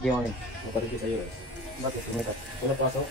Yung alin. Mapalit sa'yo eh. Bakit sumikat? Wala pasok.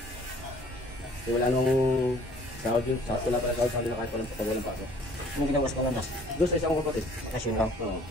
Kasi wala nung sahod yun. Sahod wala pala sahod sa kanila kahit walang pag walang pasok. Yung ginawas ka landas. Doon sa isang kapatid. Bakasyon lang. Oo.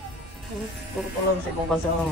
Puro pa lang sa ibang bansa lang.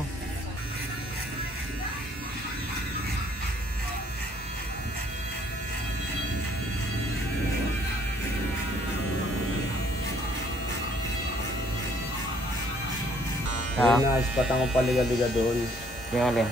Ha? Yung na-spot akong paliga-liga doon. Yung alin?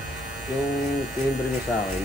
Yung timbre mo sa akin.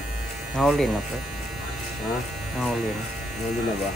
Nahuli na pre. Ha? Nahuli na. Nandun na ba?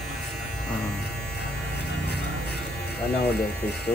Hmm. Kala ko doon, Cristo.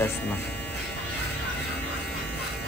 Dasma.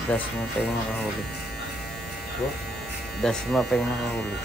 Dasma pa yung nakahuli. Oh? Dasma pa yung nakahuli.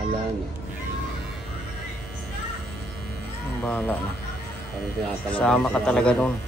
Kala na. Ang bahala na. Sama ka talaga nun.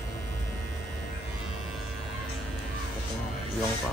Yung pa.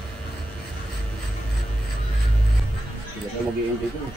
Sila sa mag-i-enjoy doon.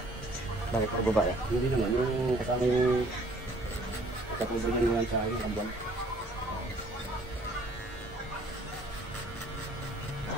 Bakit ko ba eh? Hindi naman, yung kasama yung naman sa akin, ang buwan.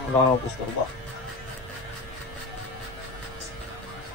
Wala akong gusto ba?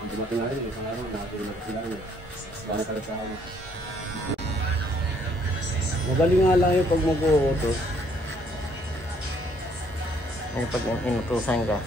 Dumating isang araw, nakatulog na sila rin. Rin sa. Magaling nga lang yung pag mag-uutos. Ay, pag inutusan ka.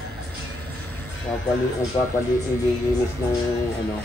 Papali, magpapali, ililinis ng ano.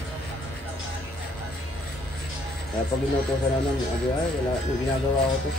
Kaya pag inutosan na nun, abi ay, wala, yung ginagawa ko to.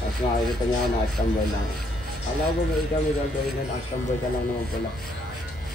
Tapos nakikita niya ako, nakastambay lang. Alam ko, may kami gagawin na, nakastambay ka lang naman pala.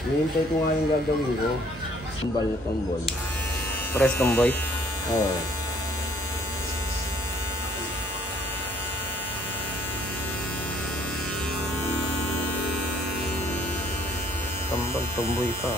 Hinihintay ko nga yung gagawin ko. Tambal na tambol. Press boy. Oo. Tambal, tumboy ka.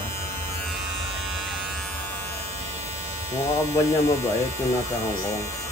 Yung kakambal niya mabait yung nasa Hong Kong.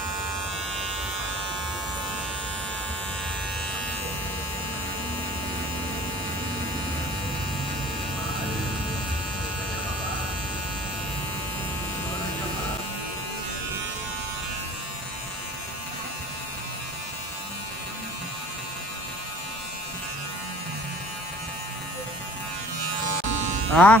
Ha?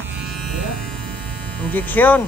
Injection.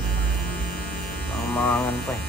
Ang mangan pa eh.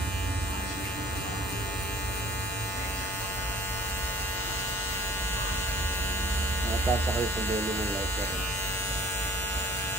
Nakatasa kayo sa dulo ng lighter.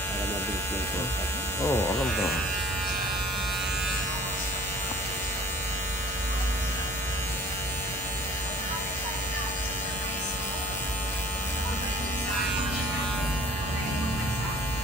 Para mabilis lang ito. Oo, oh, alam ko.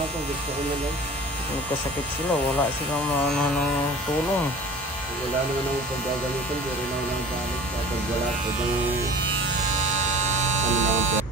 Ako gusto ko na lang. Nagkasakit sila, wala silang ano ng tulong. Wala naman akong paggagalitan, pero na lang galit. Kapag wala, pag ano ang